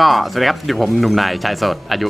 ก็สวัสดีครับอยู่ผมหนุ่มนายชายโสดอายุ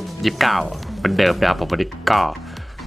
29เป็นเดิมนะครับผมวันนี้ก็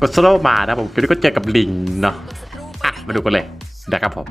กดโซโล่มานะผมวันนี้ก็เจอกับลิงเนาะอะมาดูกันเลยนะครับผม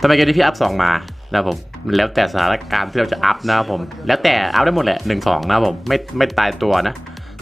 ทำไมเกมนี้พี่อัพสองมานะผมแล้วแต่สถานการณ์ที่เราจะอัพนะครับผม แล้วแต่อัพได้หมดแหละหนึ่งสองนะผมไม่ไม่ตายตัวนะ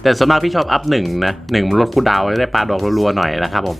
แต่ส่วนมากพี่ชอบอัพหนึ่งนะหนึ่งมันลดคูดาวได้ปลาดอกรัวๆหน่อยนะครับผม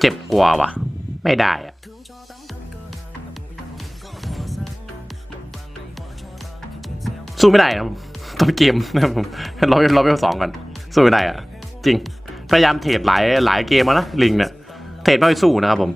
เจ็บกว่าว่ะ ไม่ได้อะ สู้ไม่ได้นะผมต้นเกมนะผมเราเราไปสองกันสู้ไม่ได้อะจริง พยายามเทรดหลายหลายเกมแล้วนะลิงเนี่ยเทรดไม่ค่อยสู้นะครับผม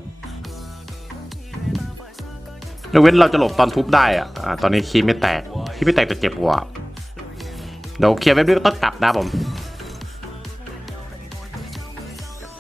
ยกเว้นเราจะหลบตอนทุบได้อะอ่าตอนนี้คีไม่แตกคีไม่แตกแต่เจ็บกว่าเดี๋ยวเคลียร์เว็บนี้ก็ต้องกลับนะผม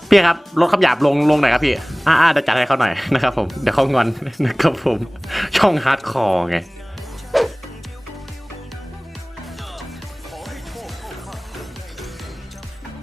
พี่ครับรถขับหยาบลงลงหน่อยครับพี่อ่าอ่าเดี๋ยวจัดให้เขาหน่อยนะครับผม เดี๋ยวเขางอนนะครับผม ช่องฮาร์ดคอร์ไง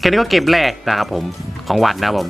แค่นี้ก็เกมแรกนะครับผมของวันนะผม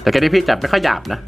แต่แค่นี้พี่จับไม่ค่อยหยาบนะ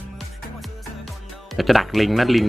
แต่จะดักลิงนะลิง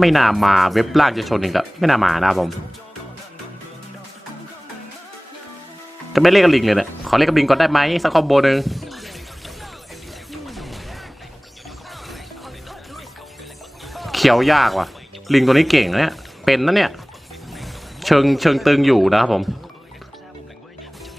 ไม่น่ามาเว็บล่างจะชนอีกแล้วไม่น่ามานะผมจะไม่เล่นกับลิงเลยเนี่ยขอเล่นกับลิงก่อนได้ไหมสักคอมโบหนึ่งเขียวยากว่ะ ลิงตัวนี้เก่งนะเนี่ยเป็นนะเนี่ย เชิงเชิงตึงอยู่นะครับผม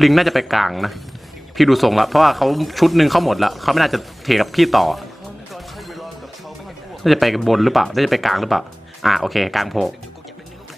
ลิงน่าจะไปกลางนะ พี่ดูทรงละเพราะว่าเขาชุดหนึ่งเขาหมดล้วเขาไม่น่าจะเทกับพี่ต่อน่าจะไปบนหรือเปล่าน่าจะไปกลางหรือเปล่าอ่าโอเคกลางโผล่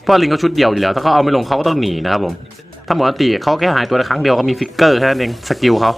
เพราะลิงเขาชุดเดียวอยู่แล้ว ถ้าเขาเอาไม่ลงเขาก็ต้องหนีนะครับผมถ้าหมดติเขาแค่หายตัวละครั้งเดียวก็มีฟิกเกอร์แค่นั้นเองสกิลเขา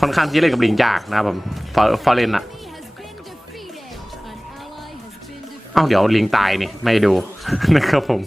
ค่อนข้างที่จะเล่นกับลิงยากนะครับผมฟอฟอเรนอะเอ้าเดี๋ยวลิงตายนี่ไม่ดูนะครับผม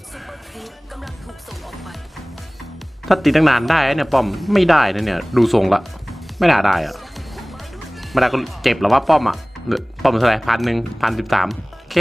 ถ้าตีตั้งนานได้เนี่ยป้อมไม่ได้นะเนี่ยดูทรงละ ไม่น่าได้อะไม่ได้ก็เจ็บแล้วว่าป้อมอะป้อมเท่าไหร่พันหนึ่งพันสิบสามโอเค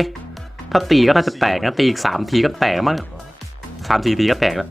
ถ้าตีก็น่าจะแตกนะตีอีกสามทีก็แตกมั้งสามทีทีก็แตกแล้ว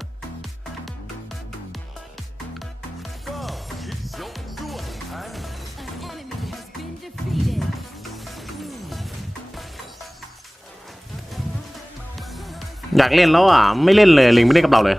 อยากเล่นแล้วอะไม่เล่นเลยลิงไม่เล่นกับเราเลย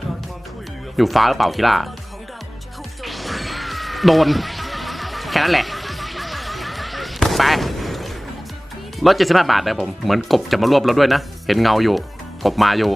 อยู่ฟ้าหรือเปล่าคิล่าโดน แค่นั้นแหละ ไปร้อยเจ็ดสิบห้าบาทนะผม เหมือนกบจะมารวบเราด้วยนะ เห็นเงาอยู่ กบมาอยู่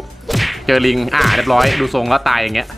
เจอลิง อ่าเรียบร้อย ดูทรงแล้วตายอย่างเงี้ย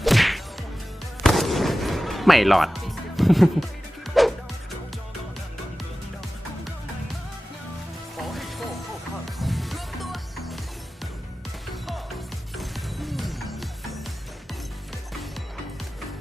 ไม่หลอด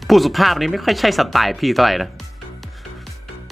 พูดสุภาพนี้ไม่ค่อยใช่สไตล์พี่เท่าไหร่นะ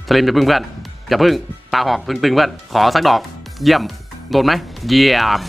สลิมอย่าพึ่งเพื่อนอย่าพึ่งตาหอกตึงๆเพื่อนขอสักดอก เยี่ยมโดนไหมเยี่ยม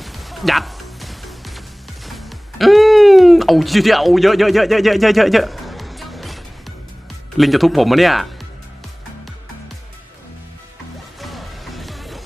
ยัดอืมเอาเยอะเอาเยอะเยอะเยอะเยอะเยอะเยอะเยอะเยอะลิงจะทุบผมมะเนี่ย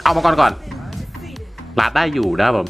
เอามาก่อนก่อนลาดได้อยู่นะผม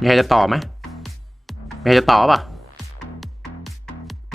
มีใครจะต่อไหมมีใครจะต่อป่ะ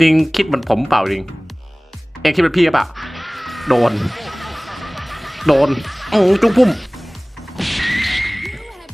ดิงคิดเหมือนผมเปล่าดิง เองคิดเป็นพี่หรือเปล่าโดน โดนอือจุ๊บพุ่ม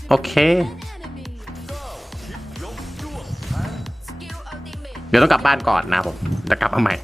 โอเค เดี๋ยวต้องกลับบ้านก่อนนะผม จะกลับมาใหม่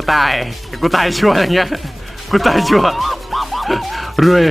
กูตายกูตายชัวร์อย่างเงี้ย กูตายชัวร์รวย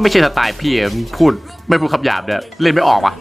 ไม่ใช่สไตล์พี่อะพูดไม่พูดคำหยาบเนี่ยเล่นไม่ออกว่ะ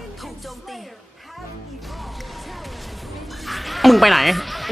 มึงไปไหน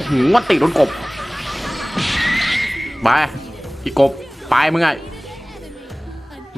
หืมว่าติโดนกบ ไป อีกกบ ไปมึงไง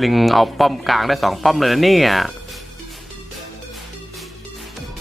ลิงเอาป้อมกลางได้สองป้อมเลยนะเนี่ย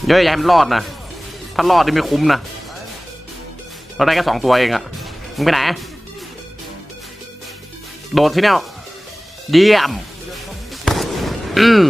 เยอะแยะมันรอดนะ ถ้ารอดนี่ไม่คุ้มนะ เราได้แค่สองตัวเองอะมึงไปไหน โดดที่เนี่ยเยี่ยม อืม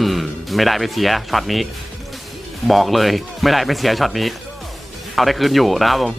ไม่ได้ไปเสียช็อตนี้ บอกเลย ไม่ได้ไปเสียช็อตนี้ เอาได้คืนอยู่นะครับผม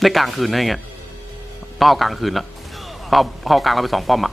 ได้กลางคืนได้ไงต้องเอากลางคืนแล้วต้องเอาเอากลางเราไปสองป้อมอะ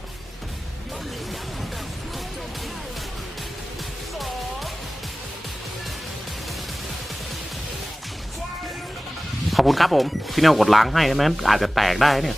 อบคุณครับผมที่เนี่ยกดล้างให้ใช่ไหมอาจจะแตกได้เนี่ย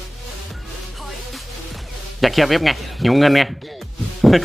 อยากเคลียร์เว็บไง หิวเงินไง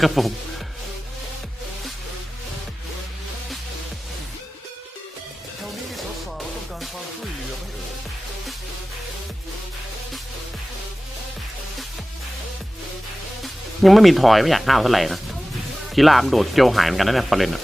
ครับผมแถวนี้มีสาวๆต้องกรความช่วยเหลือไหมเอ่ยยังไม่มีทอยไม่อยากห้าวเท่าไหร่นะกีฬามโดดเจียวหายเหมือนกันนะเนี่ยฟอร์เรน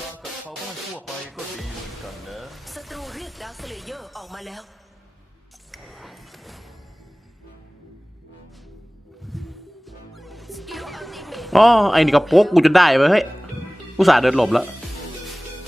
อ๋อไอ้นี่ก็โป๊กกูจะได้เว้ยเฮ้ยกูสาเดินหลบแล้ว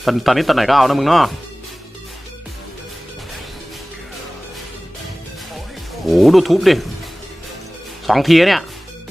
ตอนตอนนี้ตอนไหนก็เอานะมึงเนาะโอ้ดูทุบดิสองทีเนี่ย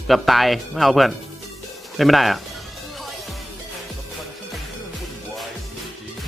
เกือบตายไม่เอาเพื่อนเล่นไม่ได้อะ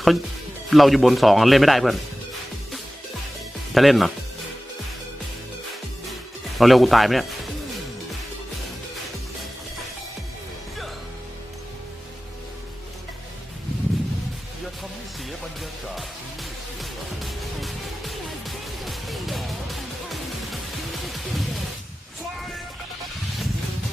เขาเราอยู่บนสองเล่นไม่ได้เพื่อน จะเล่นเหรอเราเร็วกูตายไหมเนี่ย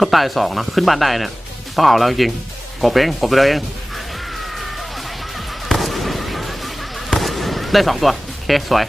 ก็ตายสองนะขึ้นบ้านได้เนี่ยต้องเอาแล้วจริงกบเองกบตัวเดียวเอง ได้สองตัว โอเค สวย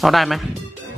เอาได้ไหม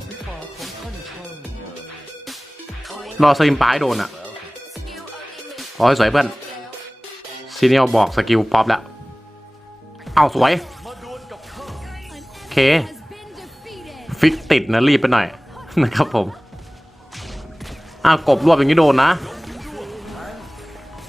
วิบากของท่านช่างเอ่อรอสลิมปายโดนอะแล้วสกิลอัลติเมทขอให้สวยเพื่อนซีเนียลบอกสกิลป๊อปแล้ว เอาสวย โอเค ฟิกติดนะ รีบไปหน่อย นะครับผม อ้าว กบรวบอย่างนี้โดนนะ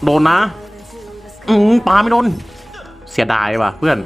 โดนนะ อืมปลาไม่โดน เสียดายว่ะเพื่อน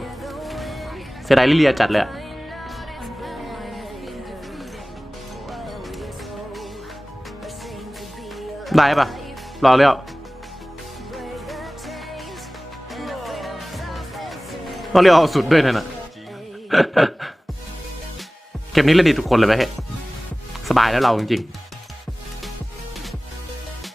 เสียดายลิเลียจัดเลย ได้ปะรอเรียวรอเรียวเอาสุดด้วยนะน่ะเกมนี้เล่นดีทุกคนเลยไหมเฮ้สบายแล้วเราจริงๆ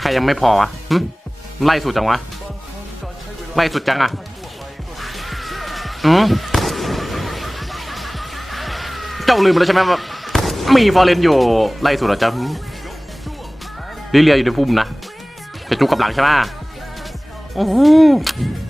ใครยังไม่พอวะไล่สุดจังวะ ไล่สุดจังอะทั่วไปก็อืม เจ้าลืมไปแล้วใช่ไหมว่ามีฟอร์เรนอยู่ไล่สุดเหรอจ๊ะลิเลียอยู่ในพุ่มนะจะจุกกับหลังใช่ไหม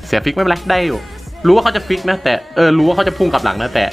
เสียฟิกไม่เป็นไรได้อยู่ รู้ว่าเขาจะฟิกนะ แต่เออรู้ว่าเขาจะพุ่งกลับหลังนะแต่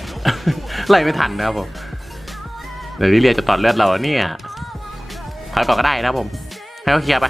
ไล่ไม่ทันนะครับผมเดี๋ยวลิเลียจะตอดเลือดเราเนี่ยถอยก่อนก็ได้นะผม ให้เขาเคลียร์ไป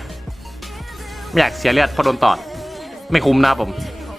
ไม่อยากเสียเลือดเพราะโดนตอด ไม่คุ้มนะครับผมอ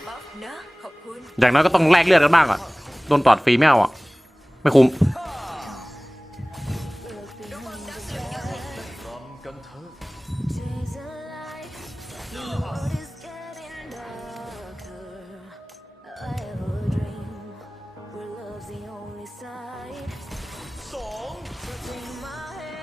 บัฟนะขอบคุณอย่างน้อยก็ต้องแลกเลือดกันบ้างอะโดนตอดฟรีไม่เอาอะ ไม่คุ้ม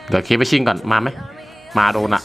เดี๋ยวเคไปชิงก่อน มาไหม มาโดนอะ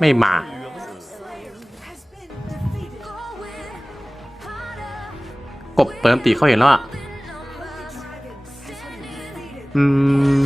ไม่มา กบเติมตีเขาเห็นแล้วอะ อืม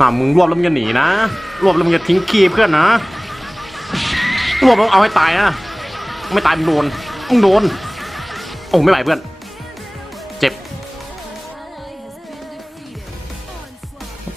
อ่ามึงรวบแล้วมึงจะหนีนะ รวบแล้วมึงจะทิ้งคีย์เพื่อนนะ รวบแล้วเอาให้ตายนะ ไม่ตายมึงโดน มึงโดน โอ้ไม่ไหวเพื่อน เจ็บ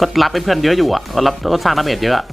ก็รับให้เพื่อนเยอะอยู่อะ ก็รับก็สร้างดาเมจเยอะอะ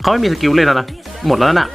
เขาไม่มีสกิลเลยแล้วนะ หมดแล้วน่ะ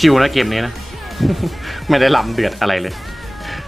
ชิวๆนะเกมนี้นะ ไม่ได้ลำเดือดอะไรเลย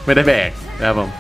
ไม่ได้แบกนะครับผม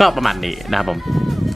ก็ประมาณนี้นะครับผม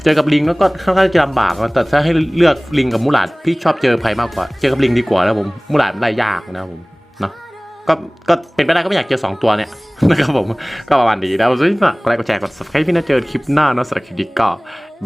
เจอกับลิงแล้วก็ค่อนข้างจะลำบากนะแต่ถ้าให้เลือกลิงกับมูหลาดพี่ชอบเจอภัยมากกว่า เจอกับลิงดีกว่านะครับผมมูหลาดมันได้ยากนะครับผมเนาะก็ก็เป็นไปได้ก็ไม่อยากเจอสองตัวเนี่ยนะครับผมก็ประมาณนี้นะซึ่งฝากกดไลค์กดแชร์กด subscribe พี่นะเจอคลิปหน้าเนาะสำหรับคลิปนี้ก็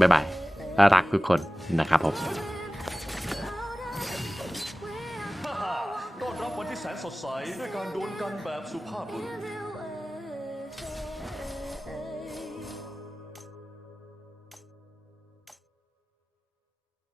บ๊ายบายรักทุกคนนะครับผม ใสด้วยการดวลกันแบบสุภาพบุรุษ